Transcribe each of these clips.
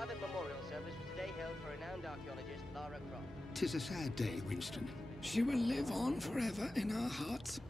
private memorial service was today held for renowned archaeologist Lara Croft. Tis a sad day, Winston. She will live on forever in our hearts.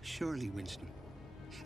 Surely, Winston.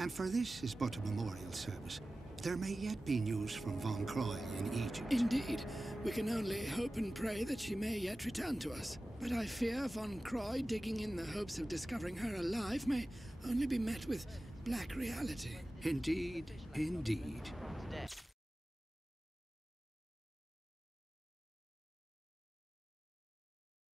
And for this is but a memorial service. There may yet be news from Von Croy in Egypt. Indeed. We can only hope and pray that she may yet return to us. But I fear Von Croy, digging in the hopes of discovering her alive, may only be met with black reality. Indeed, indeed.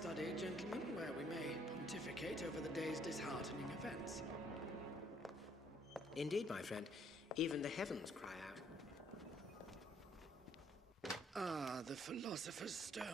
Study, gentlemen, where we may pontificate over the day's disheartening events. Indeed, my friend. Even the heavens cry out. Ah, the Philosopher's Stone.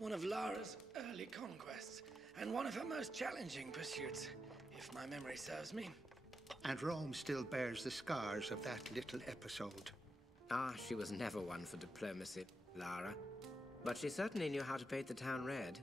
One of Lara's early conquests, and one of her most challenging pursuits, if my memory serves me. And Rome still bears the scars of that little episode. Ah, she was never one for diplomacy, Lara. But she certainly knew how to paint the town red.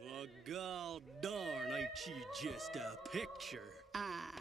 Well, god darn, ain't she just a picture? Ah,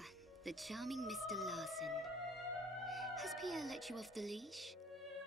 the charming Mr. Larson. Has Pierre let you off the leash?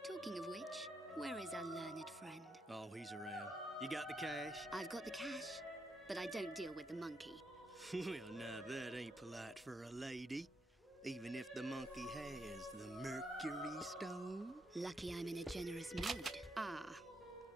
Talking of which, where is our learned friend? Oh, he's around. You got the cash? I've got the cash, but I don't deal with the monkey. well, now that ain't polite for a lady. Even if the monkey has the Mercury Stone. Lucky I'm in a generous mood. Ah,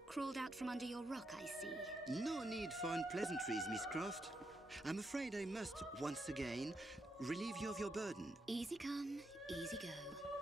crawled out from under your rock, I see. No need for unpleasantries, Miss Croft. I'm afraid I must, once again, relieve you of your burden. Easy come, easy go.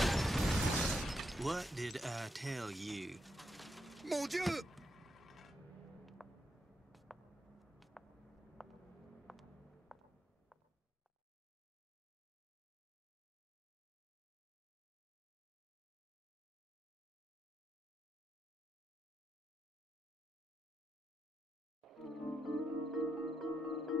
Thank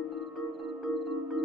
you.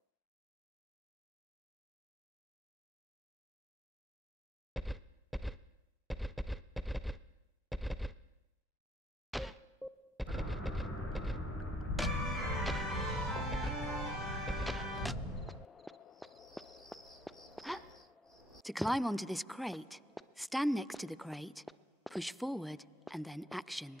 Climb onto this crate, stand next to the crate, push forward, and then action.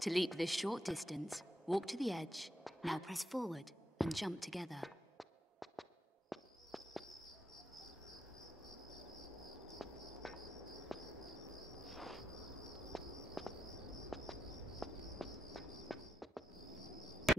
To leap this short distance, walk to the edge, now press forward and jump together.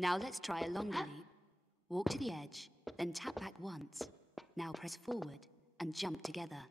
Now let's try a longer leap. Walk to the edge, then tap back once. Now press forward and jump together.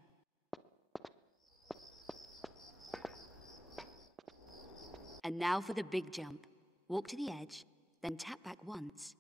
And now for the big jump. Walk to the edge, then tap back once.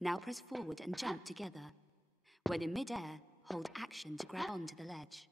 Now press forward and jump together. When in midair, hold action to grab onto the ledge.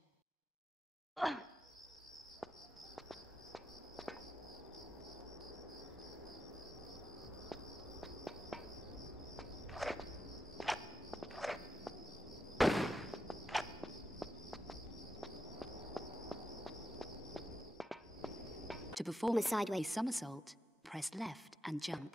To perform a sideways somersault, press left and jump.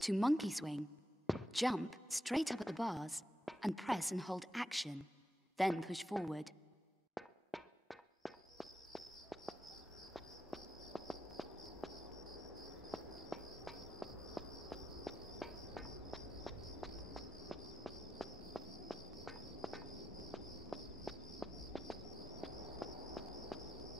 To monkey swing, jump straight up at the bars and press and hold action, then push forward.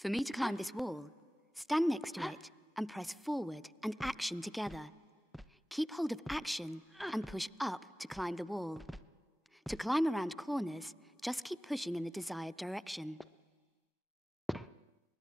For me to climb this wall, stand next to it and press forward and action together. Keep hold of action and push up to climb the wall. To climb around corners, just keep pushing in the desired direction.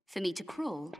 For me to crawl,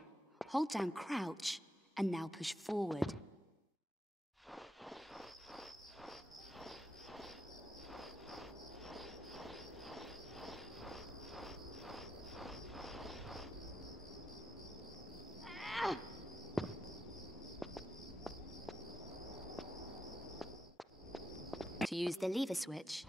hold down crouch and now push forward. Use the lever switch,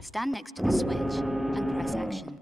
stand next to the switch and press action.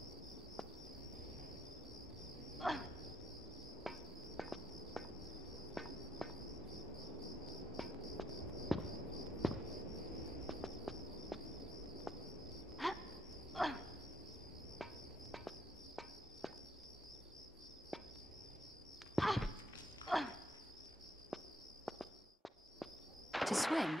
To swim,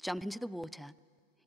jump into the water.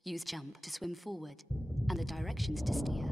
Use jump to swim forward, and the directions to steer.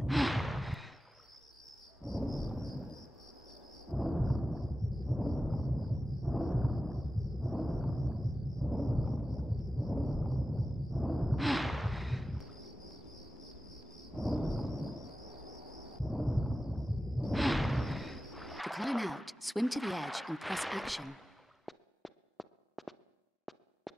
To climb out, swim to the edge and press action.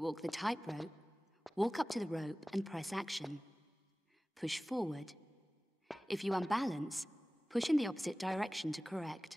Walk the tightrope, walk up to the rope and press action. Push forward. If you unbalance, push in the opposite direction to correct.